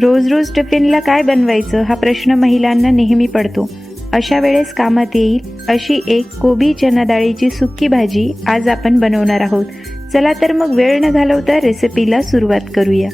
रोज रोज टिफिनला काय बनवायचं हा प्रश्न महिलांना नेहमी पडतो. अशा वेळेस कामात येईल अशी एक कोबी चना डाळीची सुक्की भाजी आज आपण बनवणार आहोत. चला तर मग वेळ न घालवता रेसिपीला सुरुवात करूया.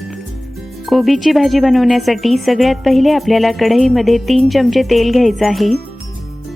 कोबीची भाजी बनवण्यासाठी सगळ्यात पहिले आपल्याला कढईमध्ये तीन चमचे तेल घ्यायचं आहे.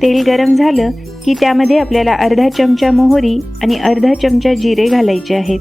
तेल गरम झालं की त्यामध्ये आपल्याला अर्धा चमचा मोहरी आणि अर्धा चमचा जिरे घालायचे आहेत.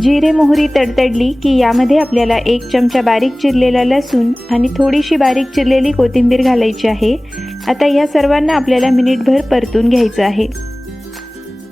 जिरे मोहरी तडतडली की यामध्ये आपल्याला एक चमचा बारीक चिरलेला लसूण आणि थोडीशी बारीक चिरलेली कोथिंबीर घालायची आहे. आता या सर्वांना आपल्याला मिनिटभर परतून घ्यायचं आहे.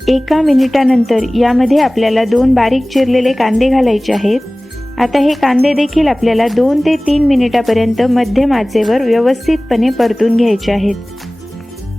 एका मिनिटानंतर यामध्ये आपल्याला दोन बारीक चिरलेले कांदे घालायचे आहेत. आता हे कांदे देखील आपल्याला दोन ते तीन मिनिटापर्यंत मध्यम आचेवर व्यवस्थितपणे परतून घ्यायचे आहेत.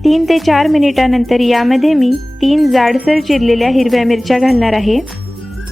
तीन ते चार मिनिटानंतर यामध्ये मी तीन जाडसर चिरलेल्या हिरव्या मिरच्या घालणार आहे.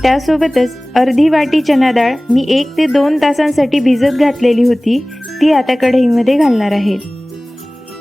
त्यासोबतच अर्धी वाटी चना डाळ मी एक ते दोन तासांसाठी भिजत घातलेली होती ती आता कढईमध्ये घालणार आहे.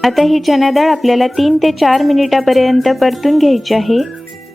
आता ही चना डाळ आपल्याला तीन ते चार मिनिटापर्यंत परतून घ्यायची आहे.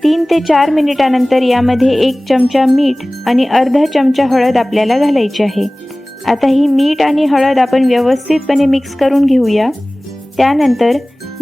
तीन ते चार मिनिटानंतर यामध्ये एक चमचा मीठ आणि अर्धा चमचा हळद आपल्याला घालायची आहे. आता ही मीठ आणि हळद आपण व्यवस्थितपणे मिक्स करून घेऊया. त्यानंतर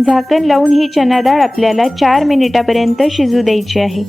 झाकण लावून ही चना डाळ आपल्याला चार मिनिटापर्यंत शिजू द्यायची आहे.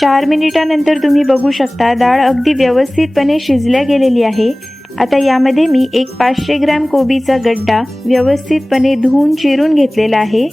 चार मिनिटानंतर तुम्ही बघू शकता डाळ अगदी व्यवस्थितपणे शिजल्या गेलेली आहे. आता यामध्ये मी एक पाचशे ग्रॅम कोबीचा गड्डा व्यवस्थितपणे धुवून चिरून घेतलेला आहे.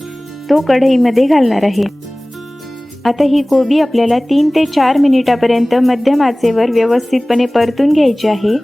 तो कढईमध्ये घालणार आहे. आता ही कोबी आपल्याला तीन ते चार मिनिटापर्यंत मध्यम आचेवर व्यवस्थितपणे परतून घ्यायची आहे.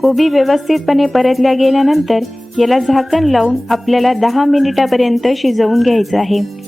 कोबी व्यवस्थितपणे परतल्या गेल्यानंतर याला झाकण लावून आपल्याला दहा मिनिटापर्यंत शिजवून घ्यायचं आहे.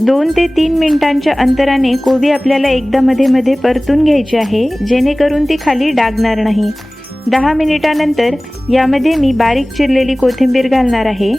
दोन ते तीन मिनिटांच्या अंतराने कोबी आपल्याला एकदा मध्ये मध्ये परतून घ्यायची आहे जेणेकरून ती खाली डागणार नाही. दहा मिनिटानंतर यामध्ये मी बारीक चिरलेली कोथिंबीर घालणार आहे.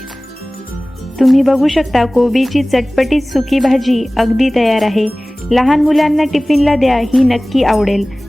तुम्ही बघू शकता कोबीची चटपटीत सुकी भाजी अगदी तयार आहे. लहान मुलांना टिफिनला द्या ही नक्की आवडेल.